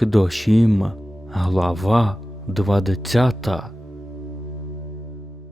Кдошім, глава двадцята.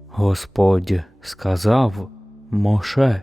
Господь сказав Моше,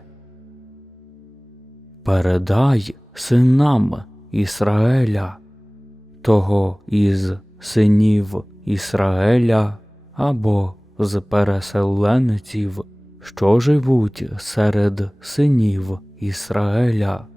Передай синам Ісраеля, того із синів Ісраеля або з переселенців, що живуть серед синів Ісраеля,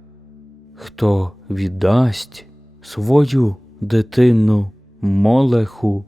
хто віддасть свою дитину молеху,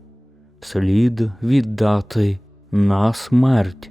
слід віддати на смерть.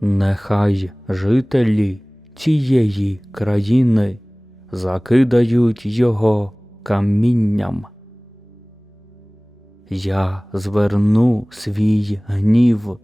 Нехай жителі цієї країни закидають його камінням. Я зверну свій гнів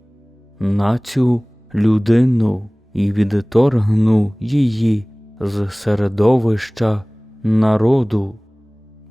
на цю людину і відторгну її з середовища народу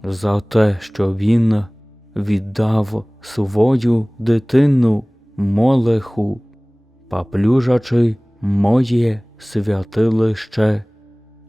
за те, що він віддав свою дитину молеху, поплюжачи моє святилище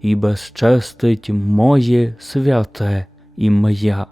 і безчестить моє святе ім'я.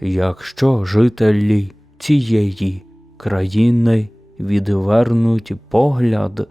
Якщо жителі цієї країни відвернуть погляд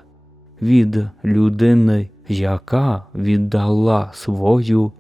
від людини, яка віддала свою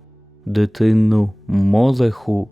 дитину молеху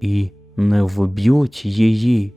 і не вб'ють її,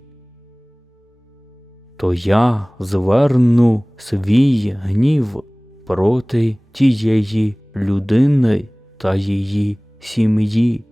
то я зверну свій гнів проти тієї людини та її сім'ї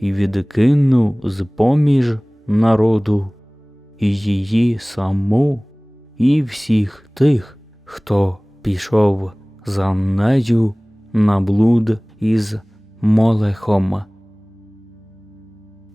і відкину з поміж народу і її саму, і всіх тих, хто пішов за нею на блуд із молехом.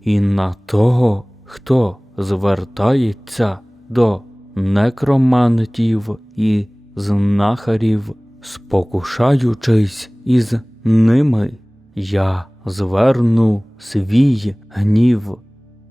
І на того, хто звертається до некромантів і знахарів, спокушаючись із ними, я зверну свій гнів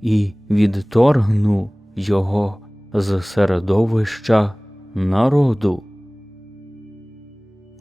і відторгну його з середовища народу.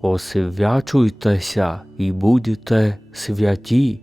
Освячуйтеся і будьте святі,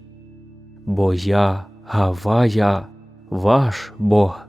бо я Гавая, ваш Бог.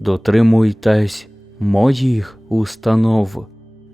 Дотримуйтесь моїх установ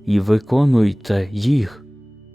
і виконуйте їх,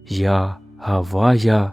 я Гавая,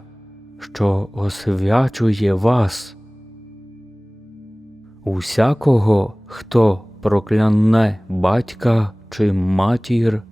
що освячує вас. Усякого, хто прокляне батька чи матір,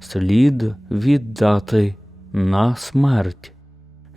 слід віддати на смерть.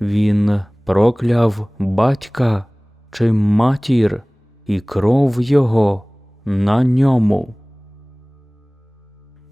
Він прокляв батька чи матір і кров його на ньому.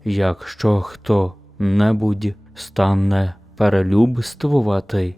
Якщо хто небудь стане перелюбствувати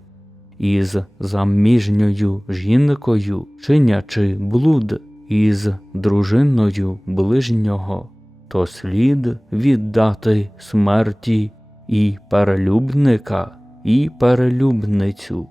із заміжньою жінкою, чинячи блуд із дружиною ближнього, то слід віддати смерті і перелюбника, і перелюбницю.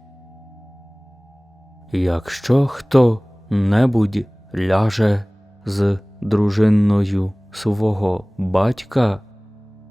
Якщо хто небудь ляже з дружиною свого батька,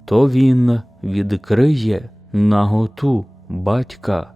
то він відкриє наготу батька.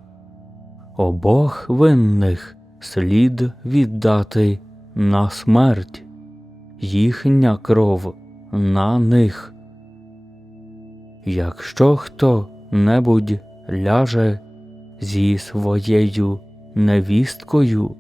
Обох винних слід віддати на смерть, їхня кров на них. Якщо хто небудь ляже зі своєю невісткою,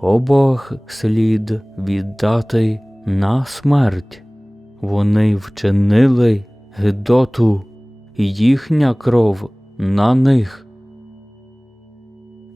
обох слід віддати на смерть. Вони вчинили гидоту, їхня кров на них.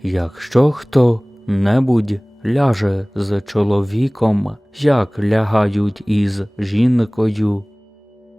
Якщо хто небудь ляже з чоловіком, як лягають із жінкою,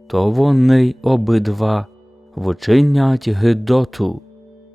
то вони обидва вчинять гидоту,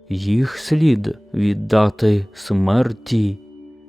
їх слід віддати смерті,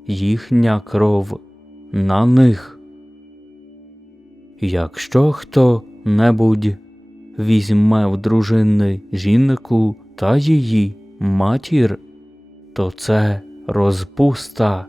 їхня кров на них. Якщо хто небудь візьме в дружини жінку та її матір, то це розпуста,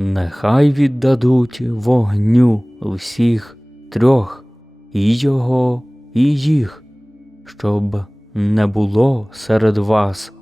нехай віддадуть вогню всіх трьох і його, і їх, щоб не було серед вас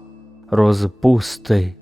розпусти.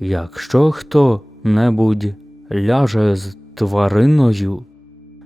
Якщо хто небудь ляже з твариною,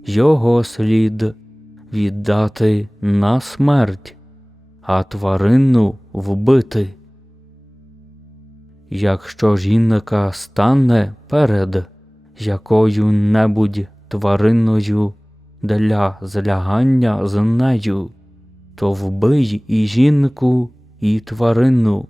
його слід віддати на смерть, а тварину вбити. Якщо жінка стане перед якою небудь твариною для злягання з нею, то вбий і жінку, і тварину,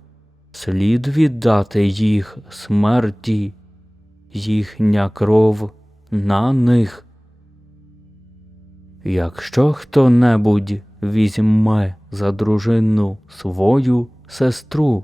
слід віддати їх смерті, їхня кров на них. Якщо хто небудь візьме за дружину свою сестру,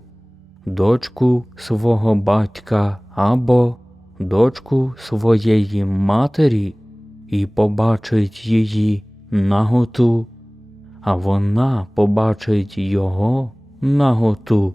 дочку свого батька або дочку своєї матері і побачить її наготу, а вона побачить його наготу,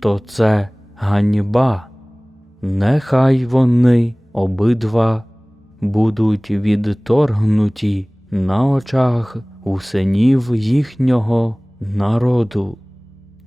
то це ганьба. Нехай вони обидва будуть відторгнуті на очах у синів їхнього народу.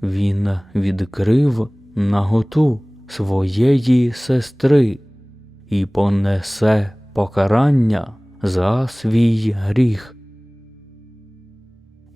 Він відкрив наготу своєї сестри і понесе покарання за свій гріх.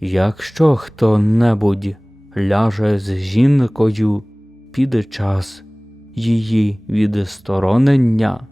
Якщо хто небудь ляже з жінкою під час її відсторонення,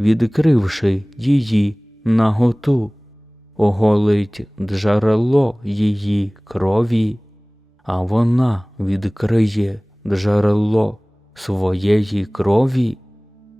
відкривши її наготу, оголить джерело її крові, а вона відкриє джерело своєї крові,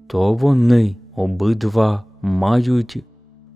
то вони обидва мають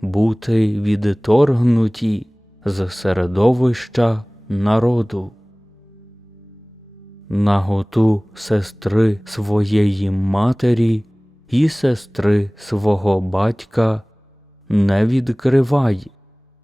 бути відторгнуті з середовища народу. Наготу сестри своєї матері і сестри свого батька не відкривай,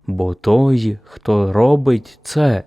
бо той, хто робить це,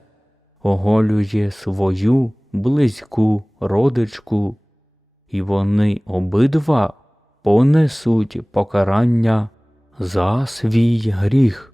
оголює свою близьку родичку, і вони обидва понесуть покарання за свій гріх.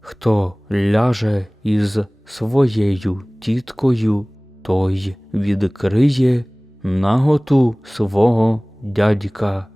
Хто ляже із своєю тіткою, той відкриє наготу свого дядька.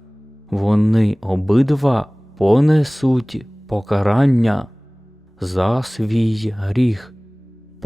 Вони обидва понесуть покарання за свій гріх,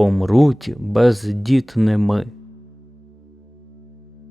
помруть бездітними.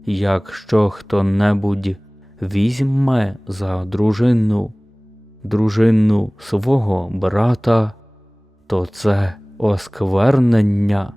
Якщо хто небудь візьме за дружину дружину свого брата, то це осквернення,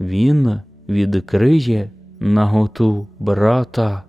він відкриє наготу брата,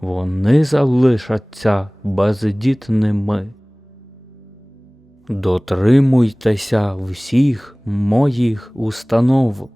вони залишаться бездітними. Дотримуйтеся всіх моїх установ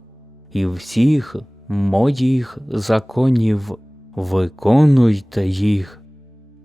і всіх моїх законів, виконуйте їх,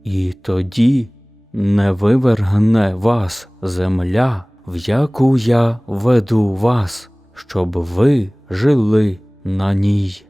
і тоді не вивергне вас земля, в яку я веду вас, щоб ви жили на ній.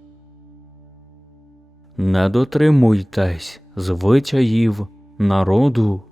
Не дотримуйтесь звичаїв народу,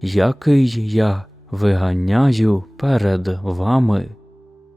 який я виганяю перед вами,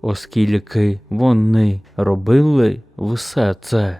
оскільки вони робили все це,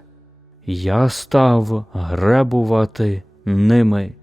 я став гребувати ними.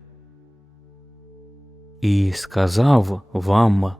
І сказав вам,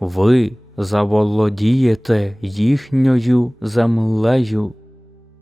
ви заволодієте їхньою землею,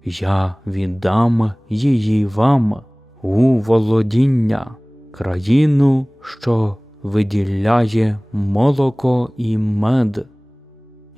я віддам її вам у володіння, країну, що виділяє молоко і мед.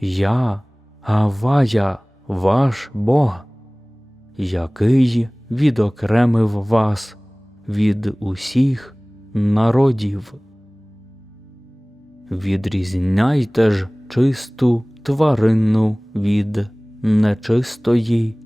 Я, Гавая, ваш Бог, який відокремив вас від усіх народів. Відрізняйте ж чисту тварину від нечистої,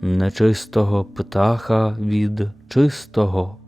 нечистого птаха від чистого,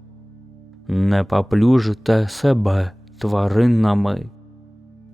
не поплюжте себе тваринами,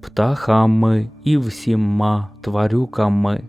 птахами і всіма тварюками,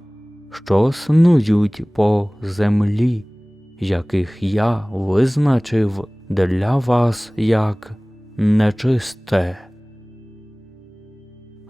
що снують по землі, яких я визначив для вас як нечисте.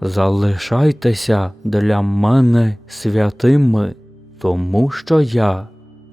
Залишайтеся для мене святими, тому що я,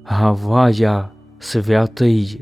Гавая, святий.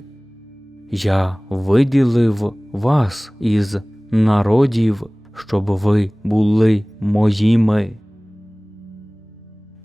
Я виділив вас із народів, щоб ви були моїми.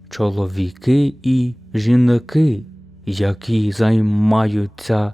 Чоловіки і жінки, які займаються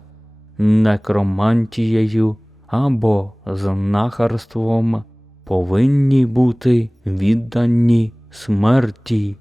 некромантією або знахарством, повинні бути віддані смерті.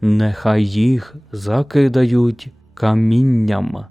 Нехай їх закидають камінням,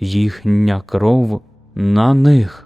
їхня кров на них.